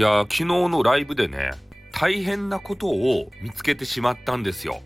いや昨日のライブでね大変なことを見つけてしまったんですよ。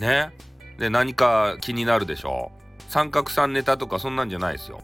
ね。で何か気になるでしょう三角さんネタとかそんなんじゃないですよ。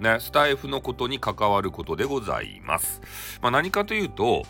ね、スタイフのことに関わることでございます。まあ、何かというと、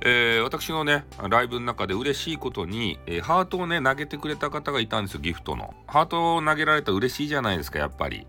えー、私のね、ライブの中で嬉しいことに、えー、ハートをね、投げてくれた方がいたんですよ、ギフトの。ハートを投げられたら嬉しいじゃないですか、やっぱり。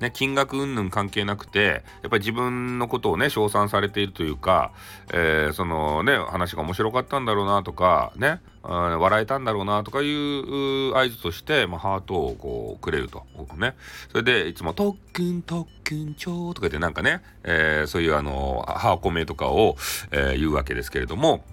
ね、金額云々関係なくて、やっぱり自分のことをね、称賛されているというか、えー、そのね、話が面白かったんだろうなとか、ね、笑えたんだろうなとかいう合図として、まあ、ハートをこうくれると。ね。それで、いつも、特訓、特訓帳とか言ってなんかね、えー、そういうあの、ハーコメとかを、えー、言うわけですけれども、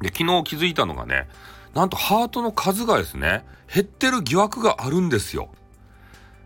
で、昨日気づいたのがね、なんとハートの数がですね、減ってる疑惑があるんですよ。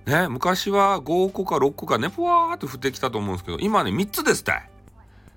ね、昔は5個か6個かね、ふわーって降ってきたと思うんですけど、今ね、3つですって。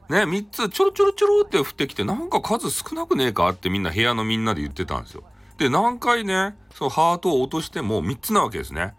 ね、3つちょろちょろちょろって降ってきて、なんか数少なくねえかってみんな部屋のみんなで言ってたんですよ。で、何回ね、そのハートを落としても3つなわけですね。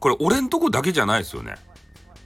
これ、俺んとこだけじゃないですよね。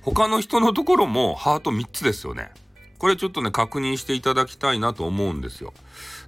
他の人のところもハート3つですよね。これちょっとね、確認していただきたいなと思うんですよ。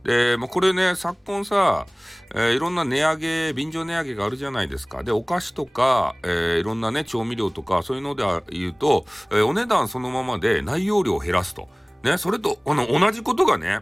で、まあ、これね、昨今さ、えー、いろんな値上げ、便乗値上げがあるじゃないですか。で、お菓子とか、えー、いろんなね、調味料とか、そういうので言うと、えー、お値段そのままで内容量を減らすと。ね、それと、あの、同じことがね、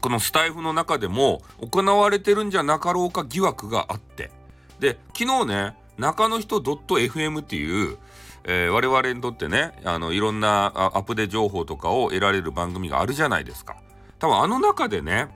このスタイフの中でも行われてるんじゃなかろうか疑惑があって。で、昨日ね、中の人 .fm っていう、えー、我々にとってね、あの、いろんなアップデ情報とかを得られる番組があるじゃないですか。多分あの中でね、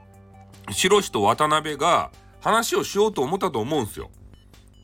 白石と渡辺が話をしようと思ったと思うんですよ。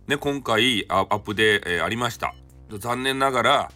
ね、今回アップで、えー、ありました。残念ながら、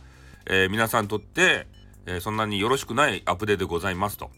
えー、皆さんにとって、え、そんなによろしくないアップデでございますと。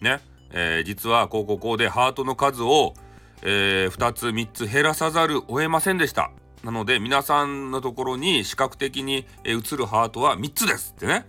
ね、え実はこうこうこうでハートの数を、え2つ3つ減らさざるを得ませんでした。なので皆さんのところに視覚的に映るハートは3つですってね。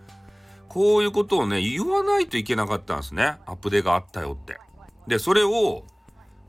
こういうことをね、言わないといけなかったんですね。アップデがあったよって。で、それを、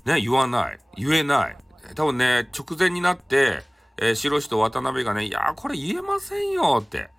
ね、言わない。言えない。多分ね、直前になって、えー、白石と渡辺がね、いやこれ言えませんよって。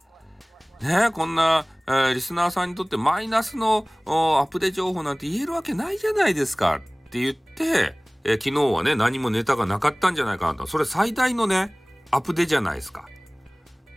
ねこんな、えー、リスナーさんにとってマイナスのアップデ情報なんて言えるわけないじゃないですかって言って、えー、昨日はね、何もネタがなかったんじゃないかなと。それ最大のね、アップデじゃないですか。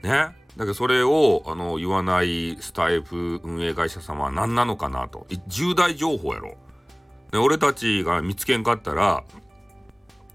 ね。だけどそれを、あの、言わないスタイフ運営会社様は何なのかなと。重大情報やろ。で、俺たちが見つけんかったら、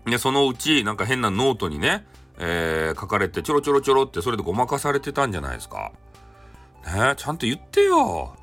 ね、そのうちなんか変なノートにね、えー、書かれてちょろちょろちょろってそれでごまかされてたんじゃないですか。ねちゃんと言ってよ。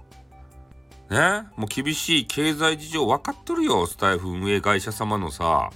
ねもう厳しい経済事情分かっとるよ、スタイフ運営会社様のさ。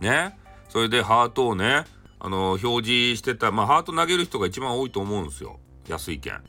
ねそれでハートをね、あの、表示してた、まあ、ハート投げる人が一番多いと思うんですよ。安い券。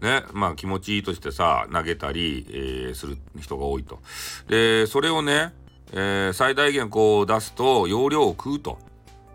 ね、まあ気持ちいいとしてさ、投げたり、えー、する人が多いと。で、それをね、えー、最大限こう出すと容量を食うと。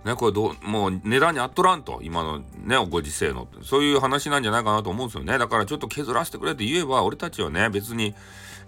ね、これど、もう値段にあっとらんと。今のね、ご時世の。そういう話なんじゃないかなと思うんですよね。だからちょっと削らせてくれって言えば、俺たちはね、別に、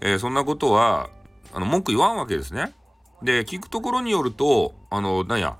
えー、そんなことは、あの、文句言わんわけですね。で、聞くところによると、あの、なんや、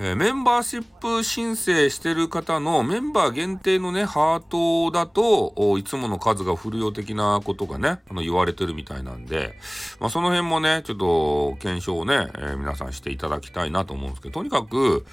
えー、メンバーシップ申請してる方のメンバー限定のね、ハートだと、いつもの数がフル用的なことがね、あの言われてるみたいなんで、まあ、その辺もね、ちょっと検証をね、えー、皆さんしていただきたいなと思うんですけど、とにかく、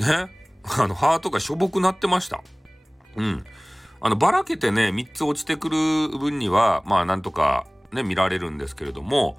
ね、あの、ハートがしょぼくなってました。うん。あの、ばらけてね、3つ落ちてくる分には、まあ、なんとか、ね、見られるんですけれども、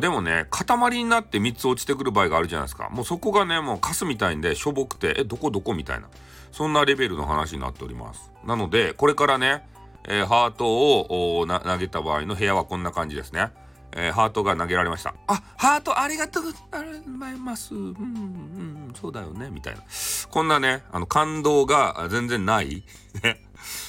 でもね、塊になって3つ落ちてくる場合があるじゃないですか。もうそこがね、もうカスみたいんで、しょぼくて、え、どこどこ？みたいな。そんなレベルの話になっております。なので、これからね、えー、ハートを投げた場合の部屋はこんな感じですね。えー、ハートが投げられました。あ、ハートありがとうございます。うん、うん、そうだよね、みたいな。こんなね、あの、感動が全然ない。ね。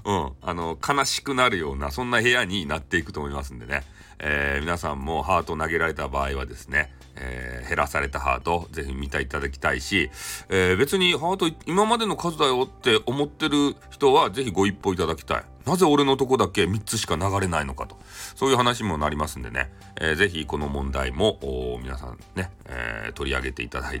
うん、あの、悲しくなるような、そんな部屋になっていくと思いますんでね。えー、皆さんもハート投げられた場合はですね、えー、減らされたハート、ぜひ見ていただきたいし、えー、別にハート今までの数だよって思ってる人は、ぜひご一報いただきたい。なぜ俺のとこだけ3つしか流れないのかと。そういう話もなりますんでね、えー、ぜひこの問題も皆さんね、えー、取り上げていただい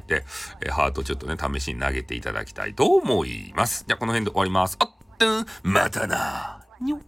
て、えー、ハートちょっとね、試しに投げていただきたいと思います。じゃあこの辺で終わります。あっと、またな。にょ。